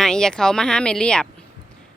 หายอย่าเขามาหาไม่เรียบ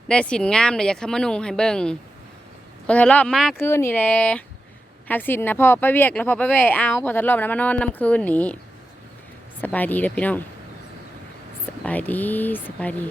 ได้สินงามเลยอย่าเข้ามานุ่งให้เบิ่งพอทะเลาะมากขึ้นนี่แหละหักสินนะพอไปเวียกแล้วพอไปแวะเอาพอทะเลาะแล้วมานอนน้ำคืนนี้สบายดีเด้อพี่น้อง สบายดีสบายดี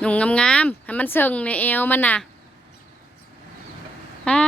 หนุ่งงามๆให้มันเซิงในเอวมันน่ะอ้า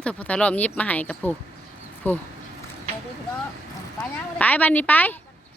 เถอะพอทะเลาะยิบมาให้กับผู้ผู้ไปบันนี้ไป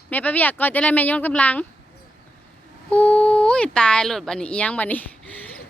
แม่ไปเวียกก่อนจะได้แม่ยกกำลังอุ้ยตายหลุดบันนี้เอียงบันนี้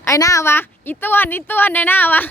ไอ้หน้าวะอีต้วนอีต้วนในหน้าวะ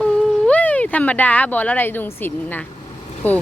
อุ้ยธรรมดาบอกแล้วได้ดุงสินนะผู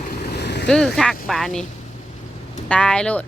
คือคักบานี่ตายโลด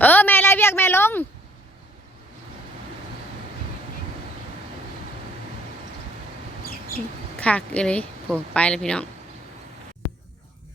เออแม่ไรเบียกแม่ลงคักเลยโผไปเลยพี่น้อง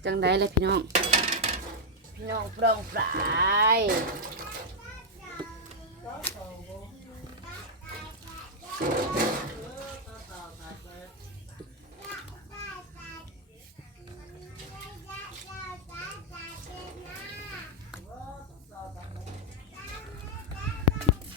จังได้เลยพี่น้อง พี่น้องปรองปลาย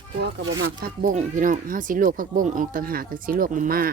เพราะว่ากับบหมักผักบงพี่น้องเฮาสิลวกผักบงออกต่างหากกับสิลวกมาม่า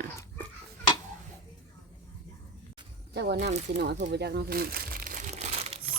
จักว่า น้ำสิหน่อยพอบ่จักน้องพี่น้อง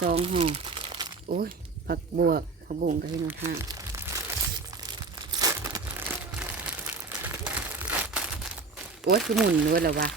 สองห่อโอ้ยผักบวกผักบุ้งกับพี่น้องท่าโอ้ยคือหมุนด้วยแล้ววะ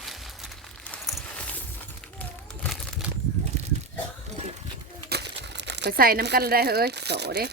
ไปใส่น้ำกันเลยเฮ้ยโสเด้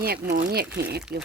แยกหมอแยกแหกอยู่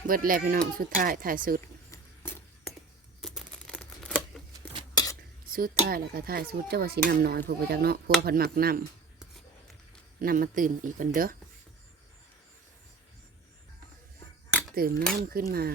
เบิดแล้วพี่น้องสุดท้ายถ่ายสุด สุดท้ายแล้วก็ท้ายสุดเจ้าว่าสีน้ำน้อยผู้ประจักเนาะผัวพันหมักน้ำน้ำมาตื่นอีกกันเด้อตื่นน้ำขึ้นมา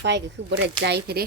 ไฟก็คือบริใจเถอะเด้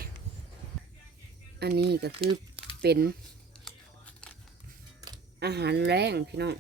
อันนี้ก็คือเป็น อาหารแรงพี่น้อง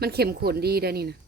มันเข้มข้นดีได้นี่นะ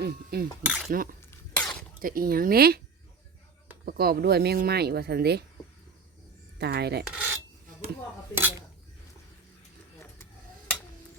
อืมอืมเนาะจะอีหยังเนี้ประกอบด้วยแมงไม้ว่าสันเดตายแหละ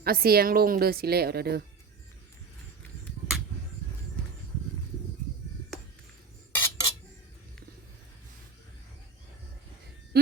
เอาเสียงลงเด้อสิแล้วเด้อเด้อ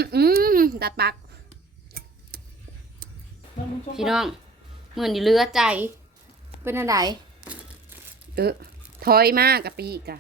มอืม ตัดปากพี่น้องเหมือนอยู่เรือใจ เป็นอะไรเออถอยมากกับปีกะ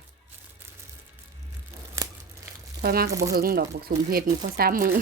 ถอยมากกับบ่เฮงดอกบกสุ่มเห็ดนี่พอสามมือ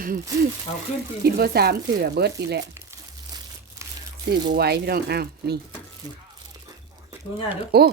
เอาขึ้นตีกินพอสามเถื่อเบิดอีแหละซื้อบ่ไหว้พี่น้องอ้าวนี่ตัวใหญ่เด้อโอ้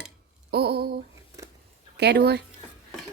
โอ้โอ้โอ้แกด้วย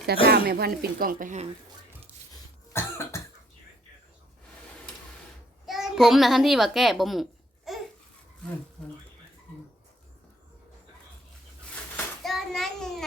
สภาพแม่พันธุ์ปิ่นกล่องไปหา ผมนะท่านที่ว่าแก้บ่หมูอืมอืม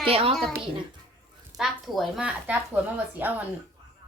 แกอ้อกะปินะตักถ้วยมาจับถ้วยมาว่าสิเอามัน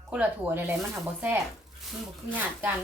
คนละถ้วยอะไรมันทำบ่แซ่บมันบ่คือญาติกัน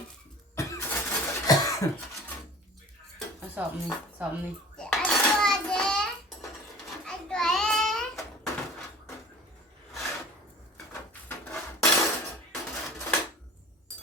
เอาสอบนี่สอบนี่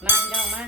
มาพี่น้องมา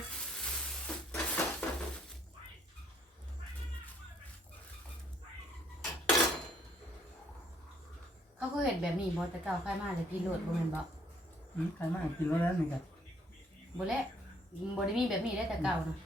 ข เขาก็เห็นแบบนี้บ่แต่เก่าใครมาเลยกินโลดบ่แม่นบ่อืมใครมากินแล้วแล้วนี่กันบ่แล้วบ่ได้มีแบบนี้ได้แต่เก่านะ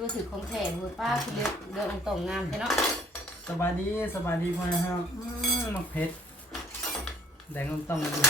รู้สึกของแท้รู้ป้าคือเลือกเลือกตรงๆงามแท้เนาะสบายดีสบายดีพ่อนะครับอืมมักเผ็ดแดงต้องต้องดู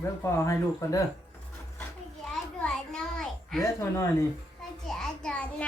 เรื่องพอให้ลูกกันเด้อเขาจะด่วนหน่อยเดี๋ยวถ้วยน้อยนี่เขาจะด่วนใน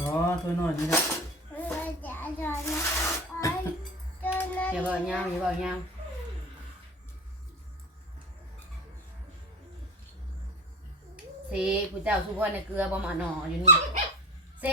บ่ถ้วยน้อยนี่นะเขาจะด่วนในไอ้ด่วนใน อย่าเว้ายาวอย่าเว้ายาวเสผู้เจ้าสุพรในเกลือบ่มาหนออยู่นี่เส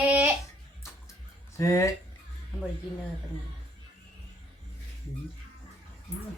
เสมันบ่ได้กินเลยปานนี้อืมอืม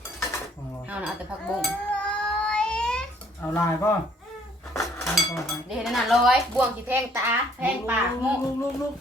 อ๋อเอานะเอาแต่ผักบุ้งเอาลายป่ะเอาป่ะเดี๋ยวเห็นนั่นร้อยบ่วงสิแทงตาแทงปากหมูลูกลูกลูก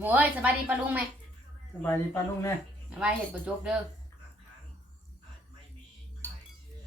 โอ้ยสบายดีปะลุงไหมสบายดีป้าลุงเนี่ย ไว้เห็ดบ่จบเด้อ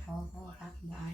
พอพอครับบ่เอา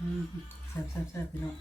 อืมแซ่บแซ่บแซ่บพี่น้อง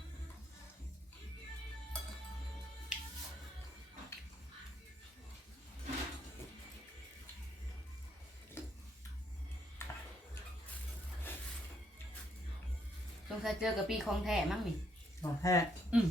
สงสัยเจอกับปีของแท้มั้งนี่ ลองแท้อืม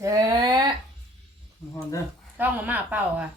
เซ่หอนเด้อต้องมาม่าเป่าอะ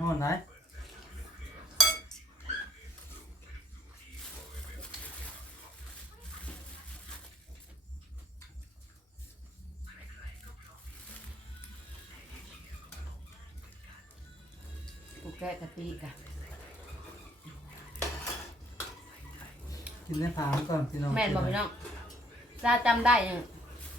หอนไหนกูแกะกะปิกะ กินได้ผามก่อนพี่น้องแม่นบอกพี่น้องซาจำได้ยัง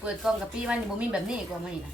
เปิดกล้องกะปิมันบ่มีแบบนี้ก็ไม่นะ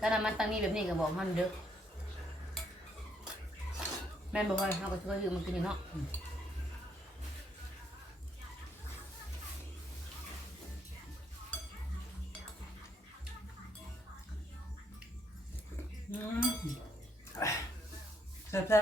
ถ้าน้ำมันตั้งนี้แบบนี้ก็บอกมันเด้อแม่นบอกว่าเราก็ช่วยยืมมันกินอยู่เนาะอืมแซ่บแ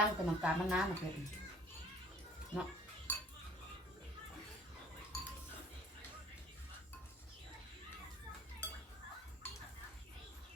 ซ่บสร้างกรรมการมันน้ำมาเลยเนาะ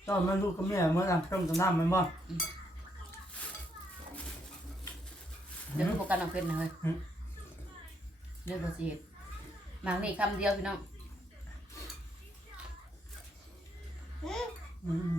ตอนมันลูกกับเมียเมื่อไหร่ต้มกับน้ำมันบ่เดี๋ยวพวกกันเอาขึ้นนะเฮ้ยอืมเรื่องตัวสีมางนี่คำเดียวพี่น้องอืม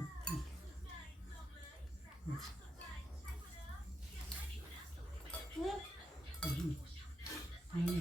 อืม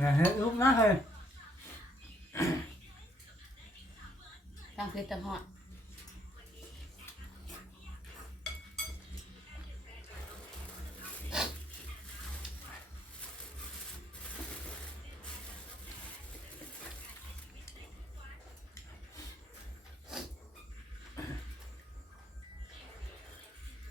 อย่าให้ลูกนะเฮ้ยตั้งคือตะหอด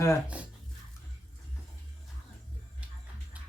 เถอะ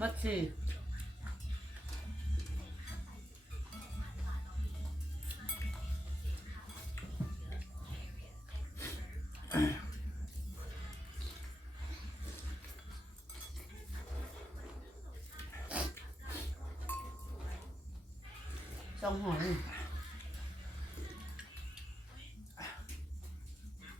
มั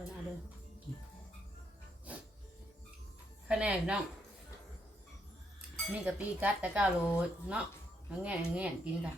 ดสีสองหอยคะแนนพี่น้องนี่กะปีกัดแต่เก้าโลเนาะทั้งแง่ทั้งแง่กินกัน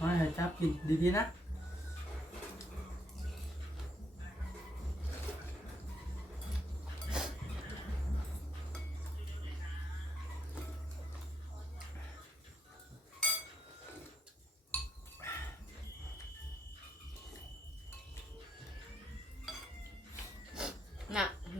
มาให้จับกินดีๆนะ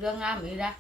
เรื่องงามอีกนะ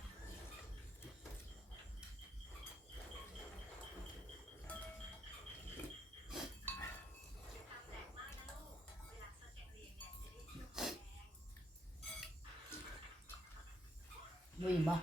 บุยบ่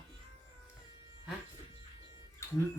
ฮะอืม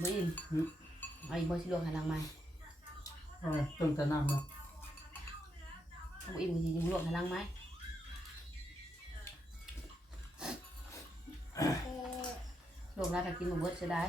บุยอืมเอาอีกบ่สิลวกให้ลังไหมเอาต้มแต่น้ำมาบุยมันสิลวกให้ลังไหม ลวกแล้วก็กินมาเบิดเสียดาย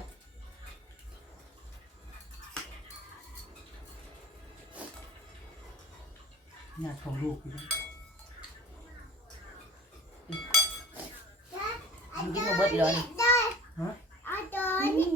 ญาติของลูกอยู่นะมันกินมาเบิดอีกแล้วนี่ได้ฮะเอาจอยนี่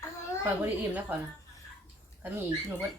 เอาคอยบ่ได้อิ่มแล้วขอยนะก็มีอีกกินมาเบิด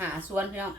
หาส่วนพี่น้อง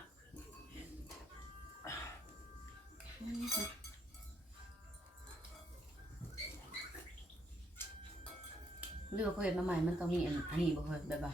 เลือกเขาเห็นมาใหม่มันต้องมีอันอันนี้บ่เคยแบบว่า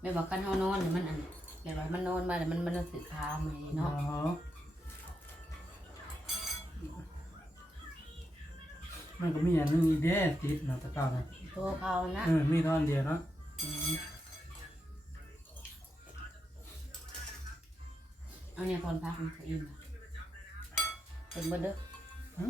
แบบว่ากันเฮานอนเนี่ยมันอันแบบว่ามันนอนมาแล้วมันมันรู้สึกขาใหม่เนาะอ๋อมันก็มีอันนึงอีเด้ติดเนาะตะเก้านะตัวเขานะเออมีท่อนเดียวเนาะมเอาเนี่ยตอนพักมันก็อิ่มละเป็นเบิดเด้อมั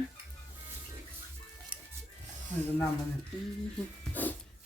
นก็น้ำมันนี่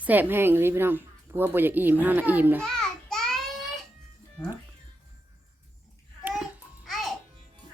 แสบแห้งเลยพี่น้องเพราะว่าบ่อยากอิ่มห้านะอิ่มเลยได้ฮะได้ไอ้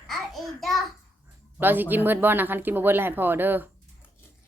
เอาอีกดอกเราสิกินเบิดบ่นะคันกินบ่เบิดแล้วให้พอเด้อ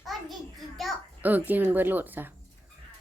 เอาอีกดอกเออกินมันเบิดโลดจ้ะ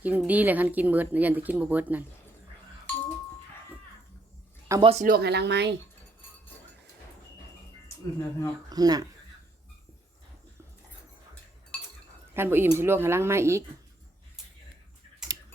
กินดีเลยคันกินเบิดยันจะกินบ่เบิดนั่นเอาบ่สิลวกให้ลังไหมอึดนะ พี่น้องน่ะคันบ่อิ่มสิลวกให้ลังไหมอีก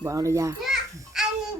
บ่เอาเลยยาอันนี้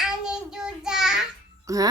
อันนี้ดูจ้าฮะ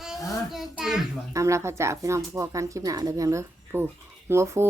อันอะนี้ดูจ้าอิ่มหวาอำลาพระจากพี่น้องพอๆกันคลิปหน้าเด้อเพียงเด้อผู้หัวฟู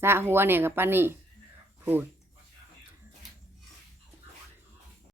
สะหัวเนี่ยกับปานี่ผู้